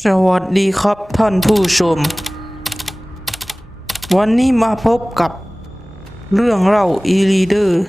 สวัสดีครับท่านผู้ชม วันนี้มาพบกับเรื่องเล่าอีลีเดอร์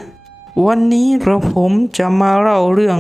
วันนี้เราผมจะมาเล่าเรื่อง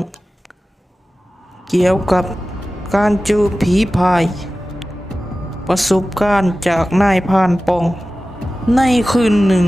เกี่ยวกับการเจอผีพาย ประสบการณ์จากนายพานปอง ในคืนหนึ่ง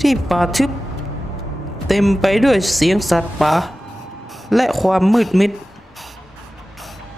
ที่ป่าทึบ เต็มไปด้วยเสียงสัตว์ป่าและความมืดมิด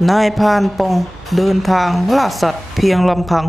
นายพานปองเดินทางล่าสัตว์เพียงลำพัง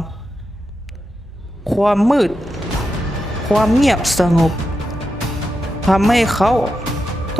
ความมืด ความเงียบสงบทำให้เขา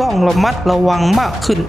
ต้องระมัดระวังมากขึ้น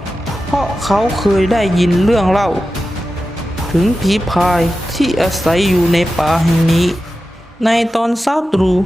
เพราะเขาเคยได้ยินเรื่องเล่า ถึงผีพายที่อาศัยอยู่ในป่าแห่งนี้ ในตอนเช้าตรู่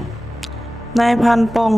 นายพรานปอง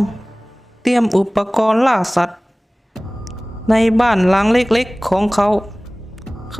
เตรียมอุปกรณ์ล่าสัตว์ ในบ้านหลังเล็กๆของเขา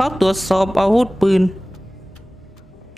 เขาตรวจสอบอาวุธปืน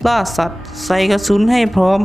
ล่าสัตว์ ใส่กระสุนให้พร้อม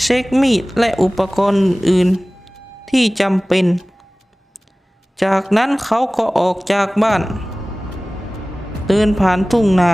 เช็คมีดและอุปกรณ์อื่นที่จำเป็น จากนั้นเขาก็ออกจากบ้าน เดินผ่านทุ่งนา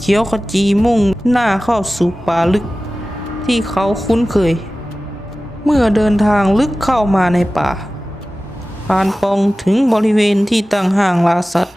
เขียวขจีมุ่งหน้าเข้าสู่ป่าลึก ที่เขาคุ้นเคย เมื่อเดินทางลึกเข้ามาในป่า ผ่านปองถึงบริเวณที่ตั้งห้างลาสัตว์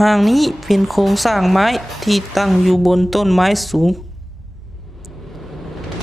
ห้างนี้เป็นโครงสร้างไม้ที่ตั้งอยู่บนต้นไม้สูง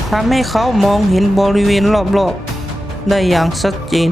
ทำให้เขามองเห็นบริเวณรอบๆ ได้อย่างชัดเจน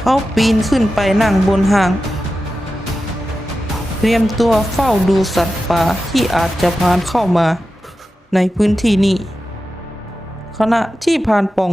เขาปีนขึ้นไปนั่งบนห้าง เตรียมตัวเฝ้าดูสัตว์ป่าที่อาจจะผ่านเข้ามาในพื้นที่นี้ ขณะที่ผ่านปอง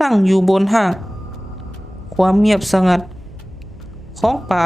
ตั้งอยู่บนห้าง ความเงียบสงัด ของป่า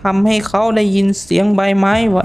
ทำให้เขาได้ยินเสียงใบไม้ไหว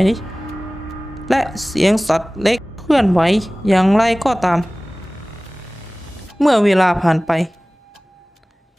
และเสียงสัตว์เล็กเคลื่อนไหวอย่างไรก็ตาม เมื่อเวลาผ่านไป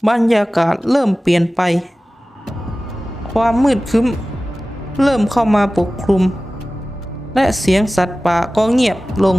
บรรยากาศเริ่มเปลี่ยนไป ความมืดคึ้ม เริ่มเข้ามาปกคลุม และเสียงสัตว์ป่าก็เงียบลง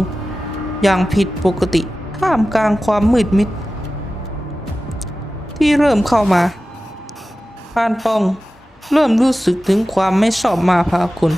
อย่างผิดปกติท่ามกลางความมืดมิด ที่เริ่มเข้ามาพานปองเริ่มรู้สึกถึงความไม่ชอบมาพากล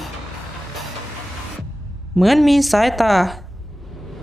เหมือนมีสายตา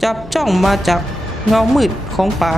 จับจ้องมาจากเงามืดของป่า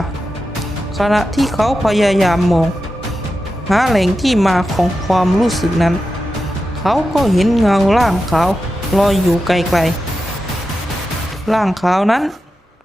ขณะที่เขาพยายามมอง หาแหล่งที่มาของความรู้สึกนั้น เขาก็เห็นเงาร่างขาวลอยอยู่ไกลๆร่างขาวนั้น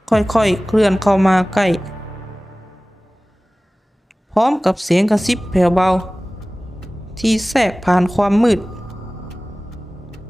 ค่อยๆเคลื่อนเข้ามาใกล้ พร้อมกับเสียงกระซิบแผ่วเบา ที่แทรกผ่านความมืด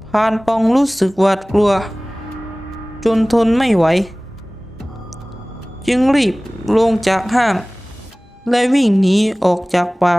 พานปองรู้สึกหวาดกลัว จนทนไม่ไหว จึงรีบลงจากห้าง และวิ่งหนีออกจากป่า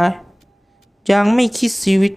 อย่างไม่คิดชีวิต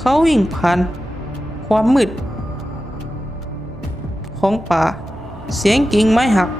เขาวิ่งผ่านความมืด ของป่า เสียงกิ่งไม้หัก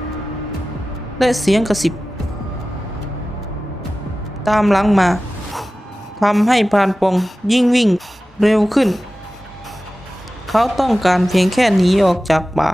และเสียงกระสิบ ตามหลังมาทำให้พานปองยิ่งวิ่งเร็วขึ้น เขาต้องการเพียงแค่หนีออกจากป่า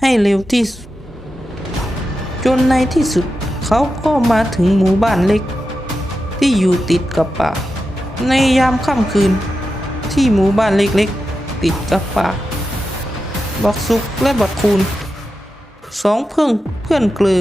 ให้เร็วที่สุด จนในที่สุดเขาก็มาถึงหมู่บ้านเล็ก ที่อยู่ติดกับป่า ในยามค่ำคืน ที่หมู่บ้านเล็กๆ ติดกับป่าบักซุกและบักคูนสองเพื่อนเพื่อนเกลือ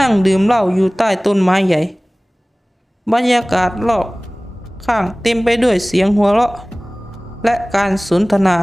นั่งดื่มเหล้าอยู่ใต้ต้นไม้ใหญ่ บรรยากาศรอบข้างเต็มไปด้วยเสียงหัวเราะ และการสนทนา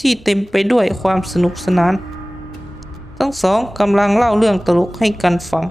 ที่เต็มไปด้วยความสนุกสนาน ทั้งสองกำลังเล่าเรื่องตลกให้กันฟัง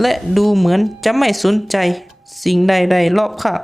และดูเหมือนจะไม่สนใจสิ่งใดๆรอบข้าง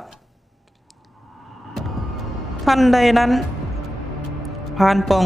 ทันใดนั้นพานปอง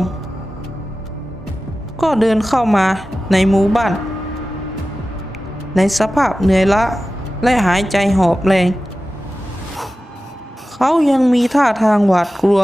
ก็เดินเข้ามาในหมู่บ้าน ในสภาพเหนื่อยล้า และหายใจหอบแรง เขายังมีท่าทางหวาดกลัว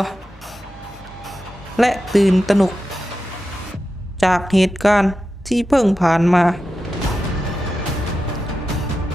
และตื่นตระหนก จากเหตุการณ์ที่เพิ่งผ่านมา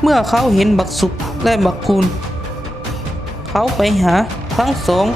เมื่อเขาเห็นบักสุกและบักคูนเขาไปหาทั้งสอง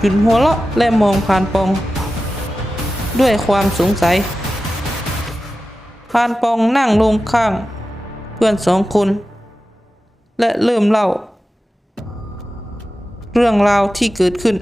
หยุดหัวเราะและมองผ่านปอง ด้วยความสงสัยพานปองนั่งลงข้าง เพื่อนสองคน และเริ่มเล่า เรื่องราวที่เกิดขึ้น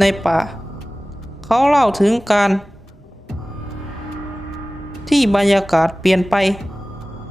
ในป่า เขาเล่าถึงการ ที่บรรยากาศเปลี่ยนไป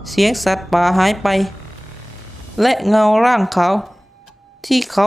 เสียงสัตว์ป่าหายไป และเงาร่างเขา ที่เขา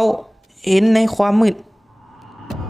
เห็นในความมืด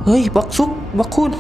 เฮ้ย บักซุก บักคุณ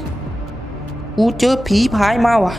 กูเจอผีพายมาว่ะ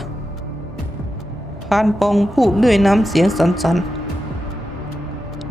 พานปองพูดด้วยน้ำเสียงสันๆ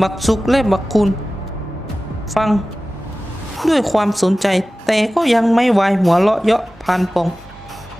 บักซุกและบักคุณ ฟัง ด้วยความสนใจ แต่ก็ยังไม่วายหัวเราะเยาะพานปอง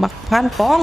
บักพานปอง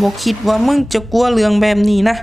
บอกคิดว่ามึงจะกลัวเรื่องแบบนี้นะ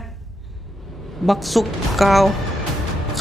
บักสุกกล่าว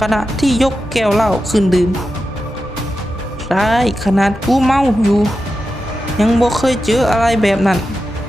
ขณะที่ยกแก้วเหล้าขึ้นดื่มใช่ขนาดกูเมาอยู่ ยังบ่เคยเจออะไรแบบนั้น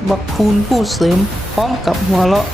บักคูณพูดเสริมพร้อมกับหัวเราะ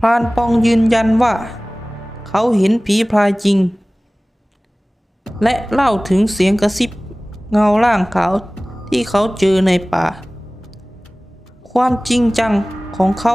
พรานปองยืนยันว่า เขาเห็นผีพรายจริง และเล่าถึงเสียงกระซิบเงาร่างขาวที่เขาเจอในป่า ความจริงจังของเขา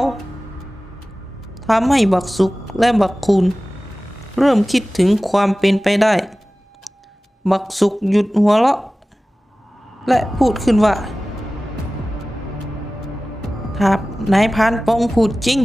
ทำให้บักสุกและบักคูณเริ่มคิดถึงความเป็นไปได้ บักสุกหยุดหัวเราะ และพูดขึ้นว่าถ้านายพานปองพูดจริง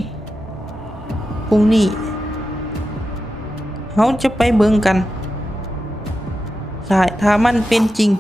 พรุ่งนี้ เขาจะไปเบิงกันใช่ถ้ามันเป็นจริง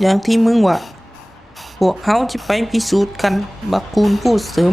อย่างที่มึงว่าพวกเขาจะไปพิสูจน์กันบักคูณพูดเสริม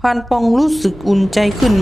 พานปองรู้สึกอุ่นใจขึ้น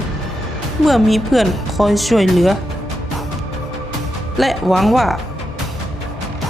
เมื่อมีเพื่อนคอยช่วยเหลือ และหวังว่า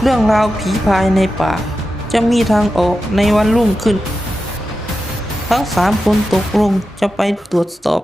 เรื่องราวผีพายในป่า จะมีทางออกในวันรุ่งขึ้น ทั้งสามคนตกลงจะไปตรวจสอบ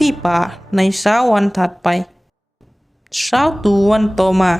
ที่ป่าในเช้าวันถัดไป เช้าตู่วันต่อมา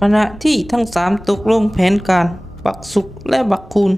ขณะที่ทั้งสามตกลงแผนการ บักสุกและบักคูณ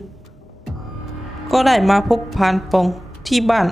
ก็ได้มาพบพานปองที่บ้าน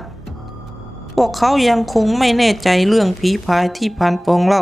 พวกเขายังคงไม่แน่ใจเรื่องผีพายที่พานปองเล่า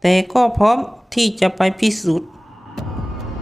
แต่ก็พร้อมที่จะไปพิสูจน์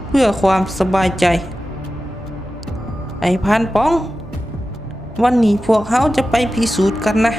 เพื่อความสบายใจ ไอ้พานปอง วันนี้พวกเขาจะไปพิสูจน์กันนะ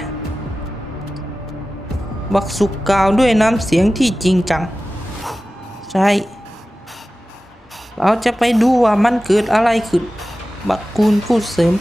บักสุกกล่าวด้วยน้ำเสียงที่จริงจัง ใช่ เราจะไปดูว่ามันเกิดอะไรขึ้น บักกูลพูดเสริม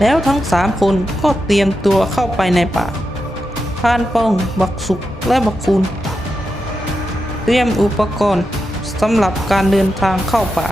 แล้วทั้งสามคนก็เตรียมตัวเข้าไปในป่าพานป้องบักสุกและบักคูณเตรียมอุปกรณ์สำหรับการเดินทางเข้าป่า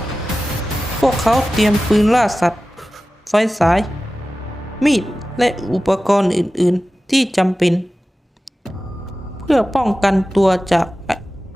พวกเขาเตรียมปืนล่าสัตว์ ไฟสาย มีด และอุปกรณ์อื่น ๆ ที่จำเป็น เพื่อป้องกันตัวจาก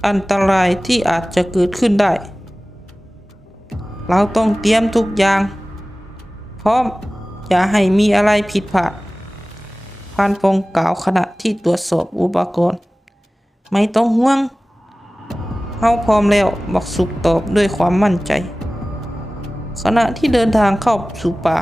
อันตรายที่อาจจะเกิดขึ้นได้ เราต้องเตรียมทุกอย่าง พร้อมอย่าให้มีอะไรผิดพลาดพานปองกล่าวขณะที่ตรวจสอบอุปกรณ์ ไม่ต้องห่วงเฮาพร้อมแล้วบักสุกตอบด้วยความมั่นใจ ขณะที่เดินทางเข้าสู่ป่า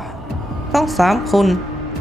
ทั้งสามคน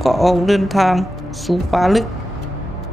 ก็ออกเดินทางสู่ป่าลึก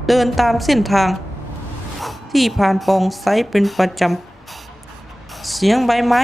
เดินตามเส้นทาง ที่ผ่านปองไซเป็นประจำ เสียงใบไม้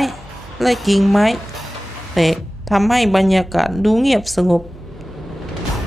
และกิ่งไม้แตกทำให้บรรยากาศดูเงียบสงบ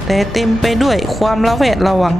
แต่เต็มไปด้วยความระแวดระวัง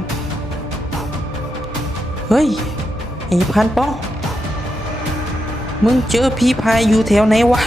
เฮ้ย ไอ้พันปอง มึงเจอพี่พายอยู่แถวไหนวะ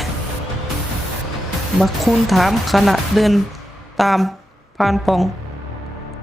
บักคุณถามขณะเดินตาม พานปอง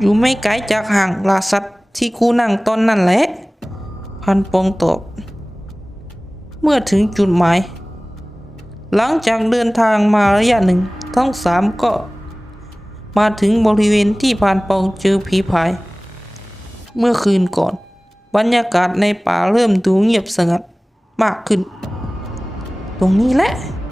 อยู่ไม่ไกลจากห่างลาสัตว์ที่กูนั่งตอนนั่นแหละพันปองตอบ เมื่อถึงจุดหมาย หลังจากเดินทางมาระยะหนึ่ง ทั้งสามก็ มาถึงบริเวณที่พานปองเจอผีพาย เมื่อคืนก่อน บรรยากาศในป่าเริ่มดูเงียบสงัดมากขึ้น ตรงนี้แหละ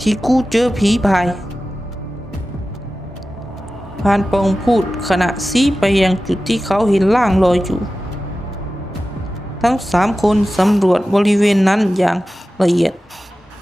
ที่กูเจอผีพาย พานปองพูดขณะซี้ไปยังจุดที่เขาเห็นร่างลอยอยู่ ทั้งสามคนสำรวจบริเวณนั้นอย่างละเอียด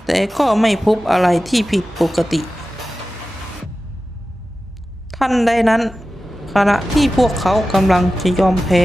แต่ก็ไม่พบอะไรที่ผิดปกติ ท่านใดนั้น ขณะที่พวกเขากำลังจะยอมแพ้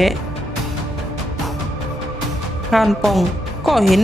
พานปองก็เห็น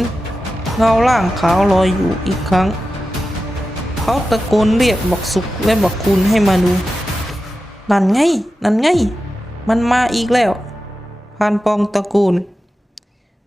เงาร่างขาวลอยอยู่อีกครั้ง เขาตะโกนเรียกบักสุกและบักคุณให้มาดู นั่นไง นั่นไง มันมาอีกแล้วพานปองตะโกน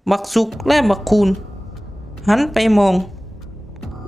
บักสุกและบักคูณหันไปมอง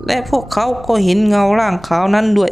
และพวกเขาก็เห็นเงาร่างขาวนั้นด้วย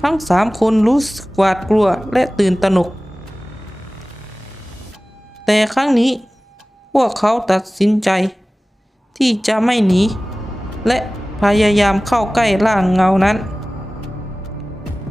ทั้งสามคนรู้สึกหวาดกลัวและตื่นตระหนก แต่ครั้งนี้พวกเขาตัดสินใจ ที่จะไม่หนี และพยายามเข้าใกล้ร่างเงานั้น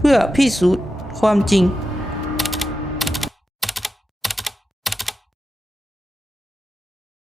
พื่อพิสูจน์ความจริง